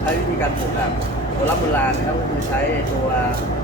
ใช้วิธีการปลูกแบบโบราณโบราณนะครับก็คือใช้ตัว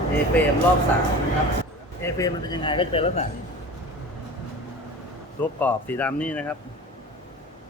เอเฟมรอบเสานะครับเอเฟมมันเป็นยังไงก็เป็นลักษณะนี้ตัวกรอบสีดำนี่นะครับ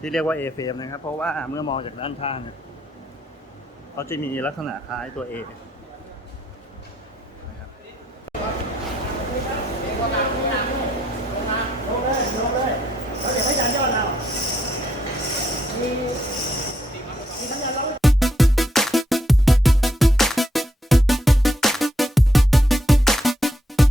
ที่เรียกว่าเอเฟมนะครับ เพราะว่าเมื่อมองจากด้านข้างเนี่ยเขาจะมีลักษณะคล้ายตัวเอ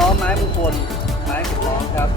ล้อมไม้มงคลไม้ถูกล้อมครับ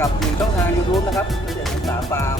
กับหนึ่งช่องทาง YouTube นะครับเกษตรศึกษาฟาร์ม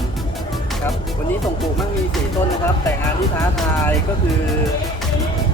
ครับ วันนี้ส่งปลูกมั่งมีสี่ต้นนะครับ แต่งานที่ท้าทายก็คือ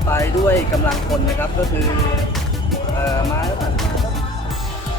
ไปด้วยกำลังคนนะครับ ก็คือเอ่อไม้ผ่าน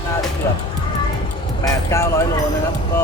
น่าจะเกือบ8 900 โลนะครับ ก็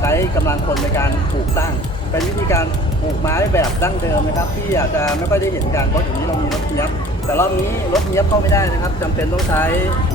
ใช้กำลังคนในการปลูกตั้ง เป็นวิธีการ ปลูกไม้แบบดั้งเดิมนะครับ ที่อาจจะไม่ค่อยได้เห็นกันเพราะอย่างนี้เรามีรถเทียบ แต่รอบนี้รถเทียบเข้าไม่ได้นะครับจำเป็นต้องใช้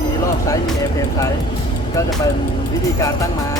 มีรอบไซส์มีเอฟเอ็มไซส์ก็จะเป็นวิธีการตั้งไม้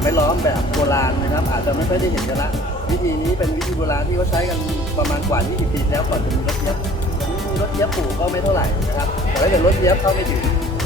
ไม้ล้อมแบบโบราณนะครับ อาจจะไม่ค่อยได้เห็นกันละวิธีนี้เป็นวิธีโบราณที่เขาใช้กันประมาณกว่า 20 ปีแล้วก่อนจะมีรถเทียบอย่างนี้มีรถเทียบปลูกก็ไม่เท่าไหร่นะครับแต่ถ้าเกิดรถเทียบเข้าไม่ถึง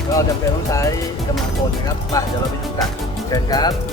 ก็จำเป็นต้องใช้กำลังคนนะครับมาเดี๋ยวเราไปดูกันเชิญครับค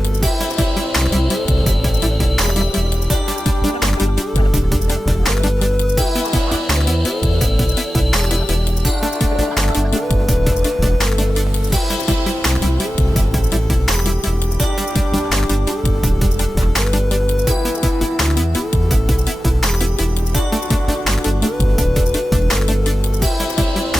รับ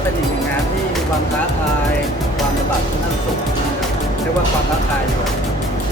ก็เป็นอีกหนึ่งงานที่มีความท้าทายความลำบากที่นั่นสูงนะครับเรียกว่าความท้าทายอยู่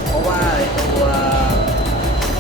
เพราะว่าไอ้ตัว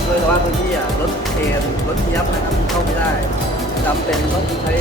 ด้วยสภาพพื้นที่อะรถเคนรถเทียบนะครับเข้าไม่ได้จำเป็นต้องใช้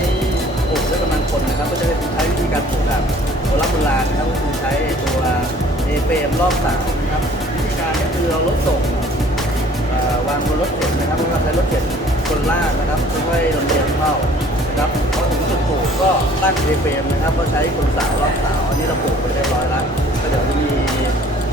รอบสาวอันนี้เราปลูกไปเรียบร้อยแล้วก็เดี๋ยวจะมี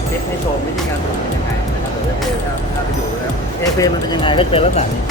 คลิปให้ชมวิธีการปลูกเป็นยังไงนะครับเดี๋ยวจะเพถ้าถ้าไปดูนะครับเอเฟมมันเป็นยังไงก็เป็นลักษณะนี้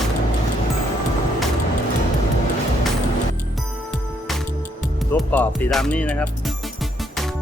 รูปกรอบสีดำนี่นะครับ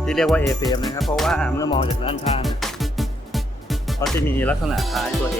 ที่เรียกว่าเอเฟมนะครับ เพราะว่าเมื่อมองจากด้านข้างเขาจะมีลักษณะคล้ายตัวเอ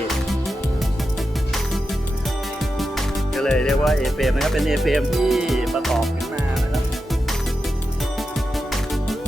ก็เลยเรียกว่าเอเฟมนะครับเป็นเอเฟมที่ประกอบขึ้นมานะครับ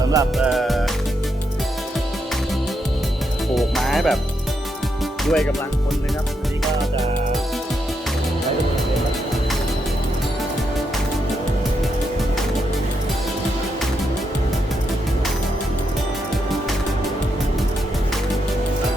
สำหรับปลูกไม้แบบด้วยกำลังคนนะครับอันนี้ก็จะใช้เป็นเอเฟมลักษณะ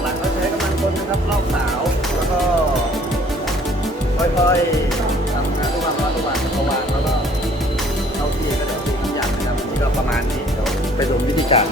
หลักๆก็ใช้กำลังคนนะครับรอบสาว แล้วก็ค่อยๆทำงานทุกวันทุกวันทุกวันแล้วก็เข้าที่ก็เดี๋ยวตีน้ำยานะครับนี่ก็ประมาณนี้เดี๋ยว ไปดูวิธีการ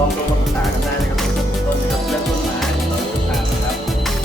ลองลองมาปรึกษากันได้นะครับต้นนะครับเรื่ต้นไม้ต้นต่างนะครับ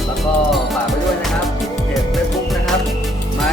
แล้วก็ฝากไปด้วยนะครับเพจเฟซบุ๊กนะครับ ไม้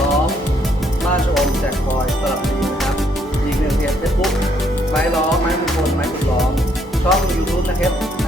ล้อมบ้านชมแจกคอยสลับดีนะครับ อีกหนึ่งเพจเฟซบุ๊กไม้ล้อมไม้มงคลไม้ขุดล้อมช่องยูทูบนะครับ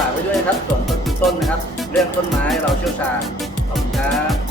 ฝากไว้ด้วยนะครับส่วนต้นต้นนะครับ เรื่องต้นไม้เราเชี่ยวชาญขอบคุณครับ